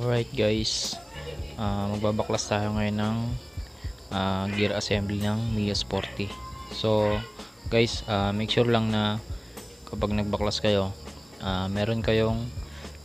Alright guys, uh, magbabaklas tayo ngayon ng uh, gear assembly ng Mia Sporty. So guys, uh, make sure lang na kapag nagbaklas kayo, uh, meron kayong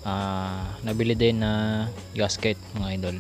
uh, nabili din na gasket mga idol.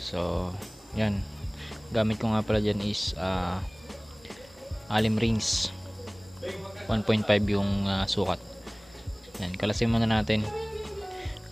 So yan, gamit ko nga pala dyan is uh, alim rings 1.5 yung uh, sukat. Yan, kalasin muna natin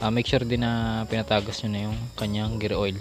uh, make sure din na pinatagas nyo na yung kanyang gear oil.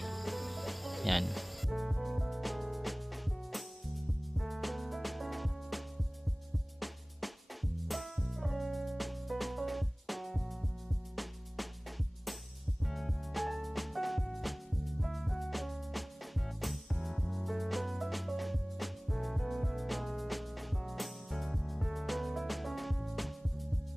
Yan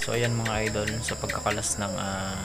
So ayan mga idol sa pagkakalas ng uh,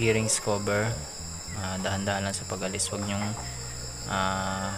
gearings cover uh, dahan-dahan lang sa pag-alis. Wag nyong uh,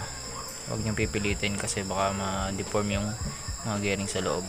wag nyong pipilitin kasi baka ma-deform yung mga gearing sa loob.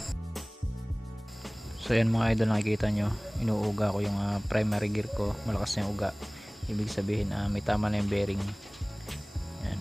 So ayan mga idol nakikita nyo inuuga ko yung uh, primary gear ko. Malakas na yung uga. Ibig sabihin uh, may tama na yung bearing. Yan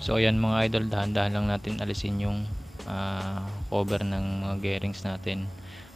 so ayan mga idol dahan-dahan lang natin alisin yung uh, cover ng mga gearings natin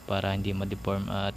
para hindi ma-deform at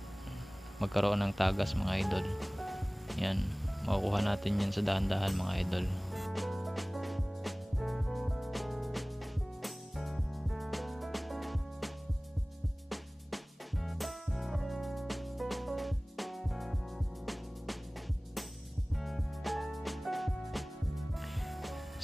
magkaroon ng tagas mga idol. Yan. Makukuha natin yan sa dahan-dahan mga idol.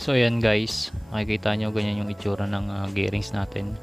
So ayan guys, makikita nyo ganyan yung itsura ng uh, gearings natin.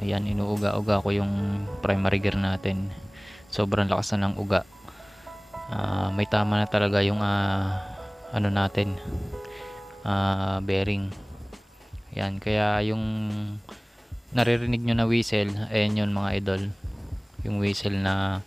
Ayan, inuuga-uga ko yung primary gear natin. Sobrang lakas na ng uga. Uh, may tama na talaga yung uh, ano natin, uh, bearing. Ayan, kaya yung naririnig nyo na whistle, ayan yun mga idol. Yung whistle na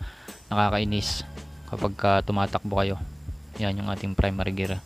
nakakainis kapag uh, tumatakbo kayo. Yan yung ating primary gear.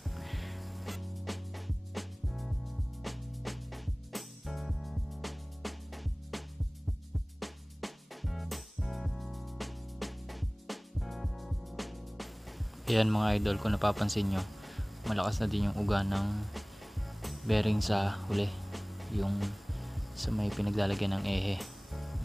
Ayan mga idol, kung napapansin nyo, malakas na din yung uga ng bearing sa huli. Yung sa may pinaglalagyan ng ehe,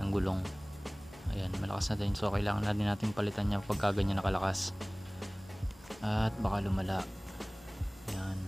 ng gulong. Ayan, malakas na din. So, kailangan na din natin palitan niya pagka ganyan nakalakas. At baka lumala. Ayan.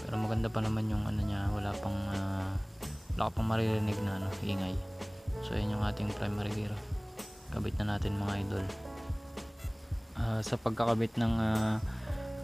Pero maganda pa naman yung ano niya, wala pang uh, wala pang maririnig na ano, ingay. So, ayan yung ating primary gear. Kabit na natin mga idol uh, sa pagkakabit ng uh,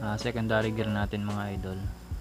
uh, secondary gear natin mga idol.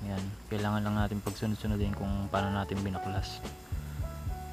Yan. Kailangan lang natin pagsunod-sunodin kung paano natin binaklas.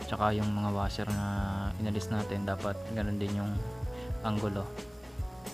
Tsaka yung mga washer na inalis natin dapat ganun din yung angulo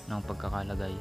ng pagkakalagay.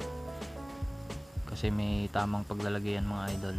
Kasi may tamang paglalagay yan mga idol.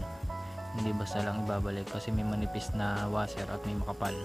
Hindi basta lang ibabalik kasi may manipis na washer at may makapal.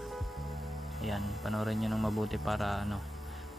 Yan. Panoorin nyo ng mabuti para ano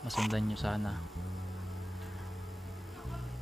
masundan nyo sana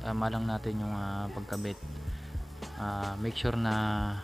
tama lang natin yung uh, pagkabit. Uh, make sure na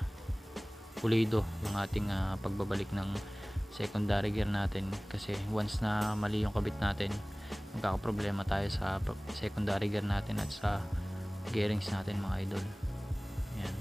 pulido yung ating uh, pagbabalik ng secondary gear natin. Kasi once na mali yung kabit natin magkakaproblema tayo sa secondary gear natin at sa gearings natin mga idol. Yan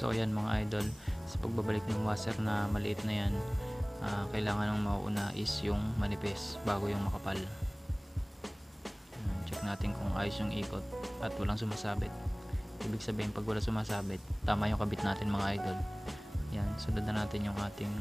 So ayan mga idol, sa pagbabalik ng washer na maliit na yan, uh, kailangan ng mauuna is yung manipis bago yung makapal. Check natin kung ayos yung ikot at walang sumasabit. Ibig sabihin pag wala sumasabit, tama yung kabit natin mga idol. Yan, sunod na natin yung ating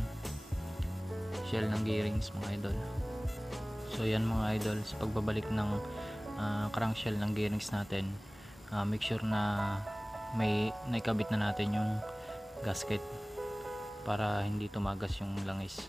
shell ng gearings mga idol. So yan mga idol, sa pagbabalik ng uh, crankshell ng gearings natin, uh, make sure na may naikabit na natin yung gasket para hindi tumagas yung langis.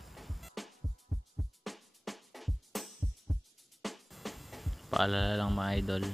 Paalala lang mga idol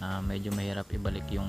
uh, medyo mahirap ibalik yung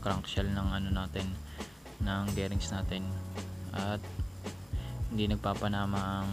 crankshell ng ano natin ng bearings natin. At hindi nagpapanama ang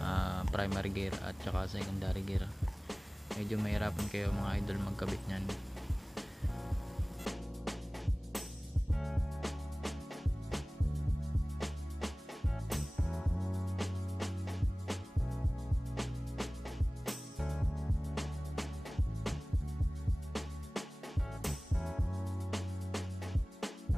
ah, primary gear at saka secondary gear. Medyo mahirapan kayo mga idol magkabit niyan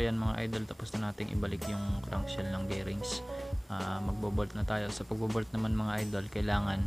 ayan mga idol, tapos na nating ibalik yung crankshell ng bearings. Ah, magbo-bolt na tayo. Sa pagbo-bolt naman mga idol, kailangan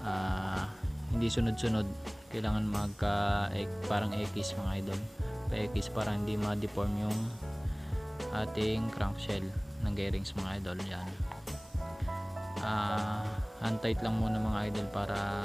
ah, hindi sunod-sunod. Kailangan magka eh, parang X mga idol. Pa X para hindi ma-deform yung ating crankshell ng bearings mga idol. Yan. Ah, hand tight lang muna mga idol para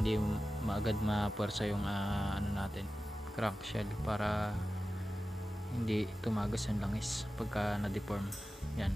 hindi maagad mapuwersa yung ah, ano natin crankshell para hindi tumagas yung langis pagka na-deform. Yan.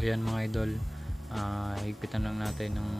So yan mga idol. Ah, higpitan lang natin ng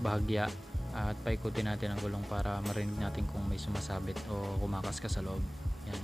bahagya at paikutin natin ang gulong para marinig natin kung may sumasabit o kumakas ka sa loob. Yan.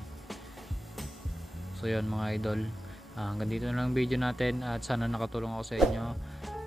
So yan mga idol. Ah, hanggang dito na lang ang video natin at sana nakatulong ako sa inyo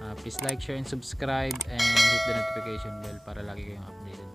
Ah, please like, share, and subscribe and hit the notification bell para lagi kayong updated